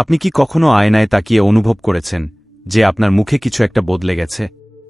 আপনি কি কখনো আয়নায় তাকিয়ে অনুভব করেছেন যে আপনার মুখে কিছু একটা বদলে গেছে?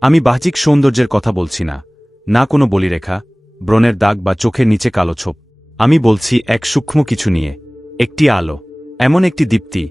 আমি বাহ্যিক সৌন্দর্যের কথা বলছি না না কোনো বলিরেখা, ব্রণের দাগ বা চোখের নিচে কালো ছোপ। আমি বলছি এক সূক্ষ্ম কিছু নিয়ে, একটি আলো, এমন একটি দীপ্তি,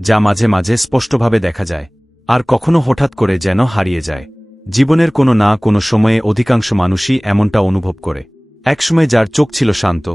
যা মাঝে মাঝে স্পষ্টভাবে দেখা যায়, আর কখনো হঠাৎ করে যেন হারিয়ে যায়। জীবনের কোনো না কোনো সময়ে অধিকাংশ মানুষই এমনটা অনুভব করে। একসময় যার চোখ ছিল শান্ত,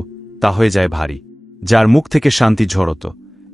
তা হয়ে যায় ভারী, যার মুখ থেকে শান্তি ঝরত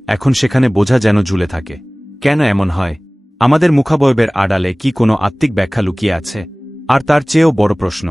এখন সেখানে বোঝা যেন ঝুলে থাকে। কেন এমন হয়? আমাদের মুখাবয়বের আড়ালে কি কোনো আত্মিক ব্যাখ্যা লুকিয়ে আছে? আর তার চেয়েও বড় প্রশ্ন,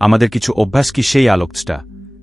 আমাদের কিছু অভ্যাস কি সেই আলোকটা,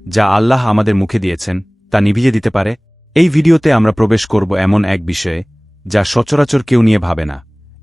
যা আল্লাহ আমাদের মুখে দিয়েছেন, তা নিভিয়ে দিতে পারে? এই ভিডিওতে আমরা প্রবেশ করব এমন এক বিষয়ে, যা সচরাচর কেউ নিয়ে ভাবে না।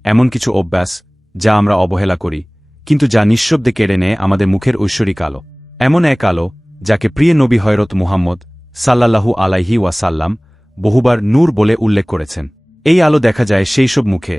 এমন কিছু অভ্যাস, যা আমরা অবহেলা করি, কিন্তু যা নিঃশব্দে কেড়ে নেয় আমাদের মুখের ঐশ্বরিক আলো। এমন এক আলো, যাকে প্রিয় নবী হয়রত মুহাম্মদ সাল্লাল্লাহু আলাইহি ওয়াসাল্লাম বহুবার নূর বলে উল্লেখ করেছেন। এই আলো দেখা যায় সেই সব মুখে,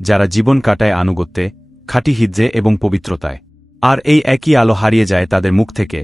যারা জীবন কাটায় আনুগত্যে, খাঁটি হিজ্জে এবং পবিত্রতায়। আর এই একই আলো হারিয়ে যায় তাদের মুখ থেকে,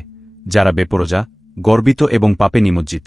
যারা বেপরোজা, গর্বিত এবং পাপে নিমজ্জিত।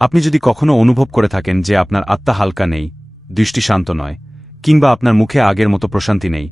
আপনি যদি কখনও অনুভব করে থাকেন যে আপনার আত্মা হালকা নেই, দৃষ্টি শান্ত নয়, কিংবা আপনার মুখে আগের মতো প্রশান্তি নেই,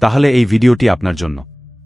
তাহলে এই ভিডিওটি আপনার জন্য।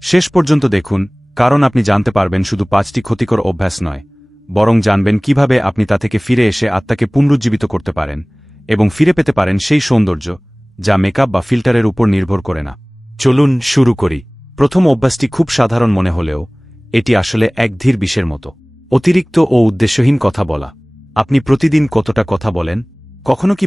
শেষ পর্যন্ত দেখুন, কারণ আপনি জানতে পারবেন শুধু পাঁচটি ক্ষতিকর অভ্যাস নয় বরং জানবেন কীভাবে আপনি তা থেকে ফিরে এসে আত্মাকে পুনরুজ্জীবিত করতে পারেন এবং ফিরে পেতে পারেন সেই সৌন্দর্য যা মেকআপ বা ফিল্টারের উপর নির্ভর করে না। চলুন শুরু করি। প্রথম অভ্যাসটি খুব সাধারণ মনে হলেও, এটি আসলে এক ধীর বিষের মতো। অতিরিক্ত ও উদ্দেশ্যহীন কথা বলা। আপনি প্রতিদিন কতটা কথা বলেন, কখনো কি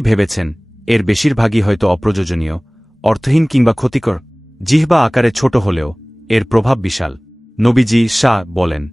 ভেবেছেন, এর বেশিরভাগই হয়তো অপ্রয়োজনীয়, অর্থহীন কিংবা ক্ষতিকর? জিহবা আকারে ছোট হলেও, এর প্রভাব বিশাল। নবীজি শাহ বলেন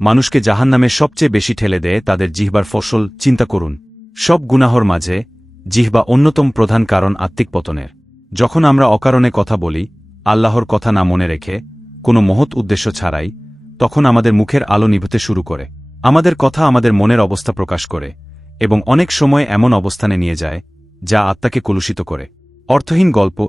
মানুষকে জাহান্নামে সবচেয়ে বেশি ঠেলে দেয় তাদের জিহবার ফসল, চিন্তা করুন। সব গুনাহর মাঝে, জিহবা অন্যতম প্রধান কারণ আত্মিক পতনের। যখন আমরা অকারণে কথা বলি, আল্লাহর কথা না মনে রেখে, কোনো মহৎ উদ্দেশ্য ছাড়াই, তখন আমাদের মুখের আলো নিভতে শুরু করে। আমাদের কথা আমাদের মনের অবস্থা প্রকাশ করে এবং অনেক সময় এমন অবস্থানে নিয়ে যায়, যা আত্মাকে কলুষিত করে। অর্থহীন গল্প,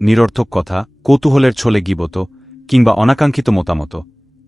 নিরর্থক কথা, কৌতূহলের ছলে গিবত, কিংবা অনাকাঙ্ক্ষিত মতামত।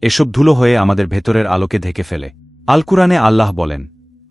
এসব ধুলো হয়ে আমাদের ভেতরের আলোকে ঢেকে ফেলে। আলকুরানে আল্লাহ বলেন,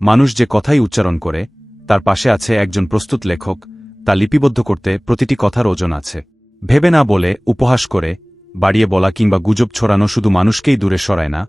মানুষ যে কথাই উচ্চারণ করে, তার পাশে আছে একজন প্রস্তুত লেখক, তা লিপিবদ্ধ করতে প্রতিটি কথার ওজন আছে। ভেবে না বলে, উপহাস করে, বাড়িয়ে বলা কিংবা গুজব ছড়ানো শুধু মানুষকেই দূরে সরায় না,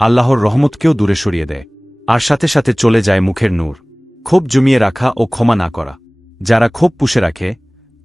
আল্লাহর রহমতকেও দূরে সরিয়ে দেয়। আর সাথে সাথে চলে যায় মুখের নূর। ক্ষোভ জমিয়ে রাখা ও ক্ষমা না করা। যারা ক্ষোভ পুষে রাখে,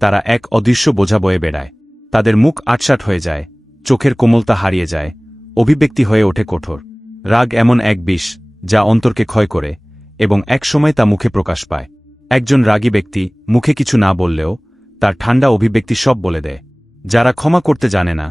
তারা এক অদৃশ্য বোঝা বয়ে বেড়ায়। তাদের মুখ আটসাট হয়ে যায়, চোখের কোমলতা হারিয়ে যায় অভিব্যক্তি হয়ে ওঠে কঠোর। রাগ এমন এক বিষ, যা অন্তরকে ক্ষয় করে এবং একসময় তা মুখে প্রকাশ পায়। একজন রাগী ব্যক্তি মুখে কিছু না বললেও তার ঠান্ডা অভিব্যক্তি সব বলে দেয়। যারা ক্ষমা করতে জানে না,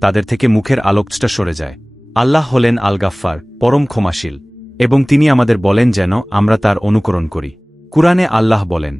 তাদের থেকে মুখের আলোকটা সরে যায়। আল্লাহ হলেন আলগাফার পরম ক্ষমাশীল, এবং তিনি আমাদের বলেন যেন আমরা তার অনুকরণ করি। কুরআনে আল্লাহ বলেন,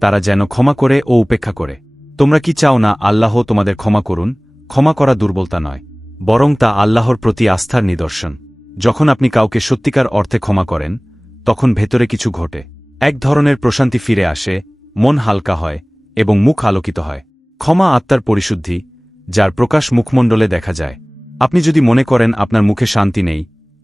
তারা যেন ক্ষমা করে ও উপেক্ষা করে। তোমরা কি চাও না আল্লাহ তোমাদের ক্ষমা করুন? ক্ষমা করা দুর্বলতা নয়। বরং তা আল্লাহর প্রতি আস্থার নিদর্শন। যখন আপনি কাউকে সত্যিকার অর্থে ক্ষমা করেন, তখন ভেতরে কিছু ঘটে। এক ধরনের প্রশান্তি ফিরে আসে, মন হালকা হয় এবং মুখ আলোকিত হয়। ক্ষমা আত্মার পরিশুদ্ধি, যার প্রকাশ মুখমণ্ডলে দেখা যায়। আপনি যদি মনে করেন আপনার মুখে শান্তি নেই,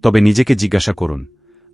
তবে নিজেকে জিজ্ঞাসা করুন,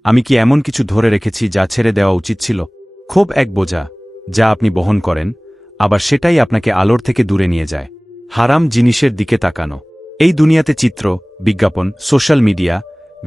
আমি কি এমন কিছু ধরে রেখেছি যা ছেড়ে দেওয়া উচিত ছিল? খুব এক বোঝা, যা আপনি বহন করেন, আবার সেটাই আপনাকে আলোর থেকে দূরে নিয়ে যায়। হারাম জিনিসের দিকে তাকানো। এই দুনিয়াতে চিত্র, বিজ্ঞাপন, সোশ্যাল মিডিয়া,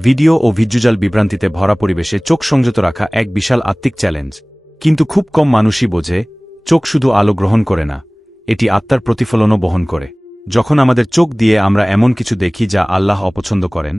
ভিডিও ও ভিজ্যুজাল বিভ্রান্তিতে ভরা পরিবেশে চোখ সংযত রাখা এক বিশাল আত্মিক চ্যালেঞ্জ। কিন্তু খুব কম মানুষই বোঝে, চোখ শুধু আলো গ্রহণ করে না, এটি আত্মার প্রতিফলনও বহন করে। যখন আমাদের চোখ দিয়ে আমরা এমন কিছু দেখি যা আল্লাহ অপছন্দ করেন,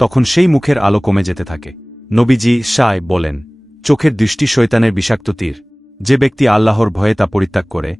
তখন সেই মুখের আলো কমে যেতে থাকে। নবীজি শায় বলেন, চোখের দৃষ্টি শৈতানের বিষাক্ত তীর। যে ব্যক্তি আল্লাহর ভয়ে তা পরিত্যাগ করে,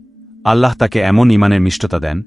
আল্লাহ তাকে এমন ইমানের মিষ্টতা দেন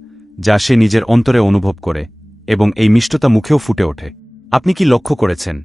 যা সে নিজের অন্তরে অনুভব করে এবং এই মিষ্টতা মুখেও ফুটে ওঠে। আপনি কি লক্ষ্য করেছেন,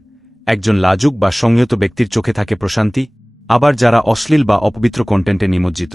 একজন লাজুক বা সংযত ব্যক্তির চোখে থাকে প্রশান্তি, আবার যারা অশ্লীল বা অপবিত্র কন্টেন্টে নিমজ্জিত,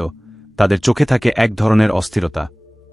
তাদের চোখে থাকে এক ধরনের অস্থিরতা,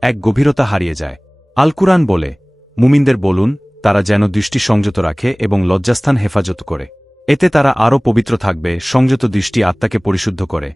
এক গভীরতা হারিয়ে যায়। আলকুরান বলে, মুমিনদের বলুন, তারা যেন দৃষ্টি সংযত রাখে এবং লজ্জাস্থান হেফাজত করে। এতে তারা আরও পবিত্র থাকবে, সংযত দৃষ্টি আত্মাকে পরিশুদ্ধ করে,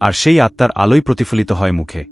আর সেই আত্মার আলোই প্রতিফলিত হয় মুখে।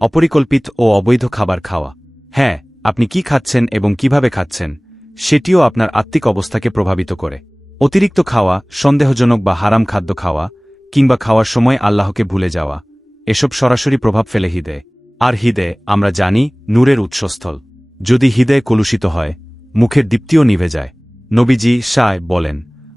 অপরিকল্পিত ও অবৈধ খাবার খাওয়া। হ্যাঁ আপনি কি খাচ্ছেন এবং কীভাবে খাচ্ছেন, সেটিও আপনার আত্মিক অবস্থাকে প্রভাবিত করে। অতিরিক্ত খাওয়া, সন্দেহজনক বা হারাম খাদ্য খাওয়া, কিংবা খাওয়ার সময় আল্লাহকে ভুলে যাওয়া, এসব সরাসরি প্রভাব ফেলে হিদে আর হিদে আমরা জানি, নূরের উৎসস্থল। যদি হৃদয় কলুষিত হয়, মুখের দীপ্তিও নিভে যায়। নবীজি শায় বলেন,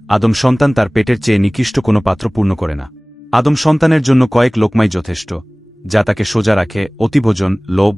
আদম সন্তান তার পেটের চেয়ে নিকৃষ্ট কোনো পাত্র পূর্ণ করে না। আদম সন্তানের জন্য কয়েক লোকমাই যথেষ্ট, যা তাকে সোজা রাখে অতিভোজন, লোভ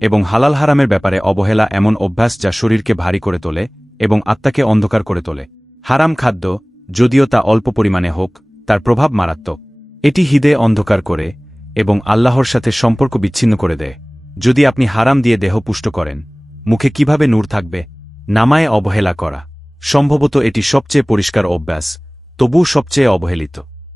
এবং হালাল হারামের ব্যাপারে অবহেলা এমন অভ্যাস যা শরীরকে ভারী করে তোলে এবং আত্মাকে অন্ধকার করে তোলে। হারাম খাদ্য, যদিও তা অল্প পরিমাণে হোক, তার প্রভাব মারাত্মক। এটি হিদে অন্ধকার করে এবং আল্লাহর সাথে সম্পর্ক বিচ্ছিন্ন করে দেয়। যদি আপনি হারাম দিয়ে দেহ পুষ্ট করেন, মুখে কীভাবে নূর থাকবে? নামায় অবহেলা করা। সম্ভবত এটি সবচেয়ে পরিষ্কার অভ্যাস তবু সবচেয়ে অবহেলিত।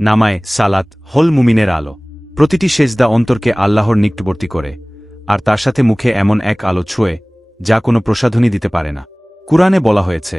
নামায় সালাত, হল মুমিনের আলো। প্রতিটি সেজদা অন্তরকে আল্লাহর নিকটবর্তী করে। আর তার সাথে মুখে এমন এক আলো ছুঁয়ে, যা কোনো প্রসাধনী দিতে পারে না। কুরআনে বলা হয়েছে,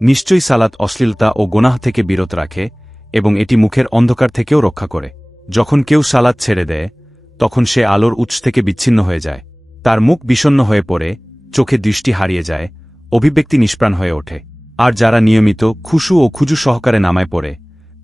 নিশ্চয়ই সালাত অশ্লীলতা ও গোনাহ থেকে বিরত রাখে এবং এটি মুখের অন্ধকার থেকেও রক্ষা করে। যখন কেউ সালাত ছেড়ে দেয়, তখন সে আলোর উৎস থেকে বিচ্ছিন্ন হয়ে যায়। তার মুখ বিষণ্ণ হয়ে পড়ে, চোখে দৃষ্টি হারিয়ে যায়, অভিব্যক্তি নিষ্প্রাণ হয়ে ওঠে। আর যারা নিয়মিত খুশু ও খুজু সহকারে নামায় পড়ে,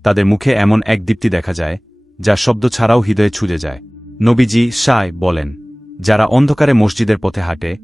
তাদের মুখে এমন এক দীপ্তি দেখা যায়, যা শব্দ ছাড়াও হৃদয়ে ছুঁজে যায়। নবীজি শায় বলেন যারা অন্ধকারে মসজিদের পথে হাঁটে,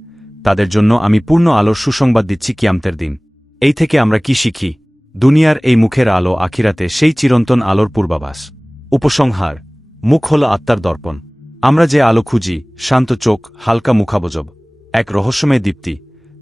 তাদের জন্য আমি পূর্ণ আলোর সুসংবাদ দিচ্ছি কিয়ামতের দিন। এই থেকে আমরা কি শিখি? দুনিয়ার এই মুখের আলো আখিরাতে সেই চিরন্তন আলোর পূর্বাভাস। উপসংহার, মুখ হল আত্মার দর্পণ। আমরা যে আলো খুঁজি, শান্ত চোখ, হালকা মুখাবজব, এক রহস্যময় দীপ্তি,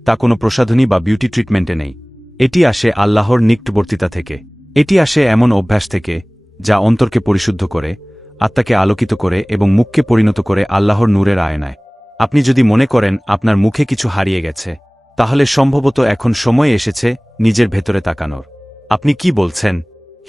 তা কোনো প্রসাধনী বা বিউটি ট্রিটমেন্টে নেই। এটি আসে আল্লাহর নিকটবর্তিতা থেকে। এটি আসে এমন অভ্যাস থেকে, যা অন্তরকে পরিশুদ্ধ করে আত্মাকে আলোকিত করে এবং মুখকে পরিণত করে আল্লাহর নূরের আয়নায়। আপনি যদি মনে করেন আপনার মুখে কিছু হারিয়ে গেছে, তাহলে সম্ভবত এখন সময় এসেছে নিজের ভেতরে তাকানোর। আপনি কি বলছেন?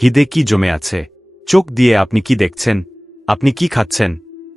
হিদে কি জমে আছে? চোখ দিয়ে আপনি কি দেখছেন? আপনি কি খাচ্ছেন?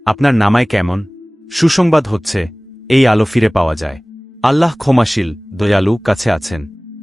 আপনার নামায় কেমন? সুসংবাদ হচ্ছে, এই আলো ফিরে পাওয়া যায়। আল্লাহ ক্ষমাশীল, দয়ালু কাছে আছেন।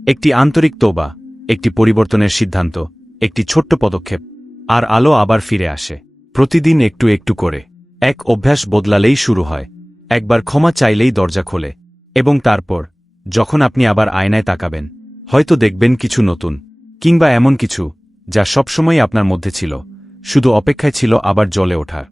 একটি আন্তরিক তোবা, একটি পরিবর্তনের সিদ্ধান্ত, একটি ছোট্ট পদক্ষেপ, আর আলো আবার ফিরে আসে। প্রতিদিন একটু একটু করে। এক অভ্যাস বদলালেই শুরু হয়। একবার ক্ষমা চাইলেই দরজা খোলে। এবং তারপর, যখন আপনি আবার আয়নায় তাকাবেন, হয়তো দেখবেন কিছু নতুন, কিংবা এমন কিছু, যা সবসময় আপনার মধ্যে ছিল, শুধু অপেক্ষায় ছিল আবার জলে ওঠার।